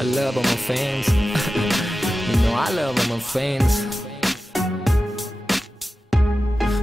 I love all my fans You know I love all my fans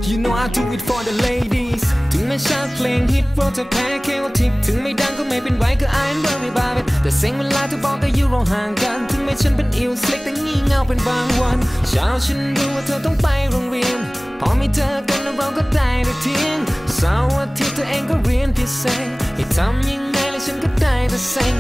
You know I do it for the ladies ถึงแม้ชาติเพลงฮิตเพราะเธอแพ้แค่ว่าทิปถึงไม่ดังก็ไม่เป็นไรก็ I ain't worried about it แต่เซ็งเวลาเธอบอกก็อยู่เราห่างกัน ถึงแม้ฉันเป็นอิวสเล็กแต่งี่เง่าเป็นบางวัน เช้าฉันรู้ว่าเธอต้องไปโรงเรียน พอไม่เจอกันแล้วเราก็ได้แต่เที่ยงเสาร์อาทิตย์เธอเองก็เรียนพิเศษให้ทำยังไงแล้วฉันก็ได้แต่เซ็ง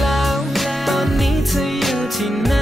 แล้ว ที่ไหน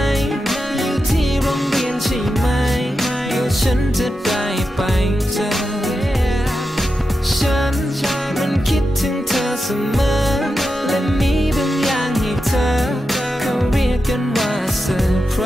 อยู่ที่โรงเรียนใช่ไหมเดี๋ยวฉันจะได้ไปเจอ ฉันมันคิดถึงเธอเสมอ และมีบางอย่างให้เธอ เขาเรียกกันว่าเซอร์ไพร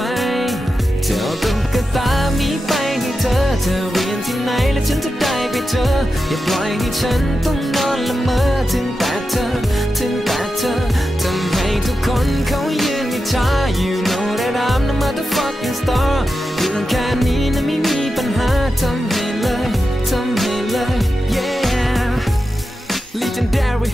ส์เธอเอาตุ๊กตามีไปให้เธอ เธอเรียนที่ไหนและฉันจะได้ไปเจอ อย่าปล่อยให้ฉันต้อง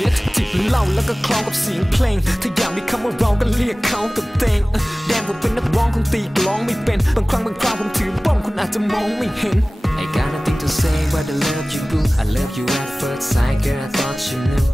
know I'm the shit จิบเหล้าแล้วก็คล้องกับเสียงเพลง ถ้าอยากมีคำว่าเราก็เรียกเขากับเตง uh, แดงผมเป็นนักร้องคงตีกลองไม่เป็น บางครั้งบางคราวผมถือบ้องคุณอาจจะมองไม่เห็น I got nothing to say but I love you boo I love you at first sight girl I thought you knew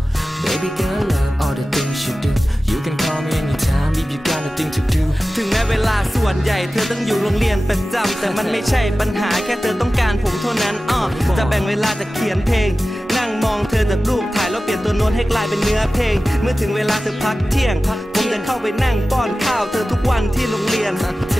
Baby girl love all the things you do You can call me anytime if you got nothing to do ถึงแม้เวลาส่วนใหญ่เธอต้องอยู่โรงเรียนประจำแต่มันไม่ใช่ปัญหาแค่เธอต้องการผมเท่านั้นอ้อจะแบ่งเวลาจะเขียนเพลงนั่งม องเธอจากรูปถ่ายแล้วเปลี่ยนตัวโน้ตให้กลายเป็นเนื้อเพลง เมื่อถึงเวลาเธอพักเที่ยง ผมจะเข้าไปนั่งป้อนข้าวเธอทุกวันที่โรงเรียน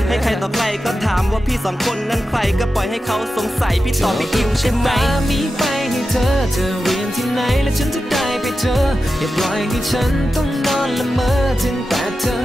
ให้ใครต่อใครก็ถามว่าพี่สองคนนั้นใครก็ปล่อยให้เขาสงสัยพี่ตอบพี่อิวใช่ไหมมีไปให้เธอเธอเรียนที่ไหนและฉันจะได้ไปเจออย่าปล่อยให้ฉันต้องนอนละเมอถึงแต่เธอ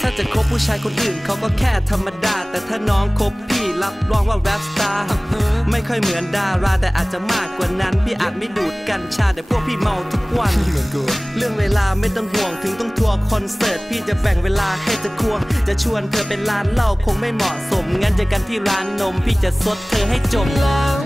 ถ้าจะคบผู้ชายคนอื่นเขาก็แค่ธรรมดา แต่ถ้าน้องคบพี่รับรองว่าแรปสตาร์ไม่ค่อยเหมือนดาราแต่อาจจะมากกว่านั้น พี่อาจไม่ดูดกัญชา แต่พวกพี่เมาทุกวันเหมือนกูเรื่องเวลาไม่ต้องห่วงถึงต้องทัวร์คอนเสิร์ต พี่จะแบ่งเวลาให้จะควง จะชวนเธอเป็นร้านเหล้าคงไม่เหมาะสม งั้นเจอกันที่ร้านนม พี่จะซดเธอให้จมแล้ว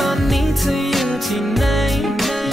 ตอนนี้เธออยู่ที่ไหน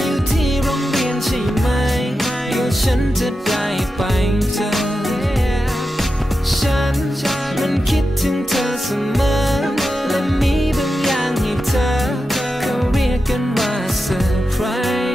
อยู่ที่โรงเรียนใช่ไหมเดี๋ยวฉันจะได้ไปเจอ ฉัน มันคิดถึงเธอเสมอ และมีบางอย่างให้เธอเขาเรียกกันว่าเซอร์ไพร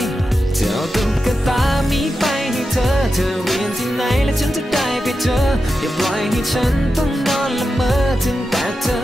ส์เธอเอาตุ๊กตามีไปให้เธอ เธอเรียนที่ไหนและฉันจะได้ไปเจออย่าปล่อยให้ฉันต้องนอนละเมอถึงแต่เธอ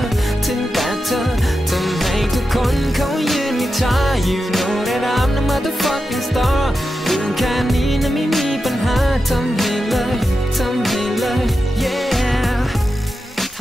ถึงแต่เธอทำให้ทุกคนเขายืนมิจฉา You know that I'm the motherfucking star เรื่องแค่นี้นะไม่มีปัญหาทำ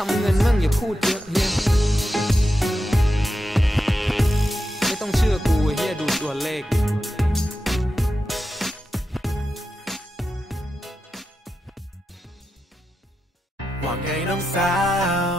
ทำเงินมั่งอย่าพูดเยอะเฮียไม่ต้องเชื่อกูเฮียดูตัวเลขว่าไงน้องสาว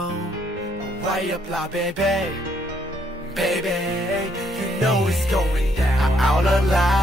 ไว้อย่าปลา baby baby you know it's going down เอาละลา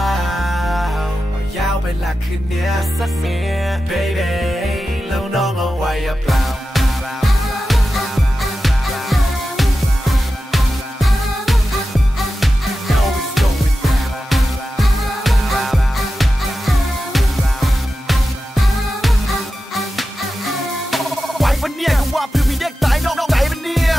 วเอายาวไปละคืนเนี้ยสักเมีย baby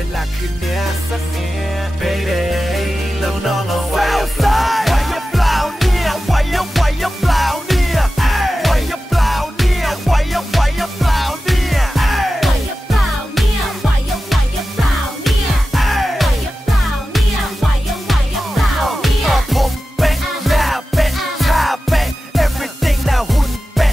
ยาวไปละคืนเนี้ยสักเนี้ย baby แล้วน้อง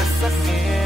essa cena.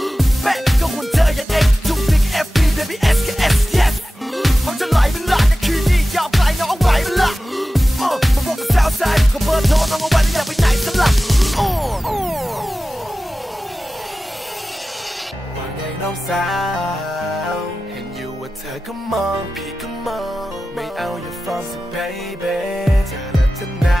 And you will tag them on, pick them on May out your fancy baby. Tell tonight.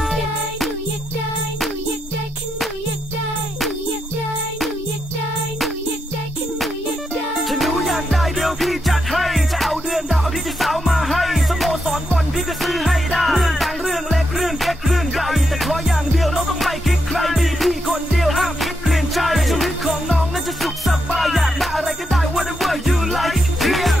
ซื้อให้ได้เรื่องต่างเรื่องเล็กเรื่องเล็กเรื่องใหญ่แต่ขออย่างเดียวเราต้องไม่คิดใครมีพี่คนเดียวห้ามคิดเปลี่ยนใจชีวิตของน้องนั้นจะสุขสบายอยากได้อะไรก็ได้ whatever you like yeah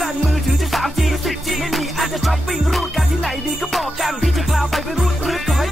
กันมือถือจะ 3G หรือ 10G ไม่มีอาจจะช้อปปิ้งรูดการที่ไหนดีก็บอกกัน พี่จะพาไปไปรูดรื้อขอให้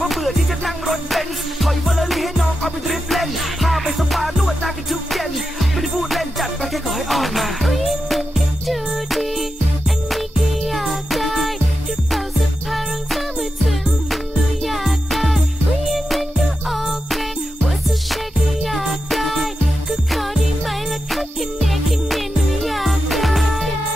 ว่าเบื่อที่จะนั่งรถเบนซ์ถอยเฟลร์รารีให้น้องเอาไปดริฟต์เล่น พาไปสปานวดหน้ากันทุกเย็น ไม่ได้พูดเล่นจัดไปแค่ขอให้อ้อนมา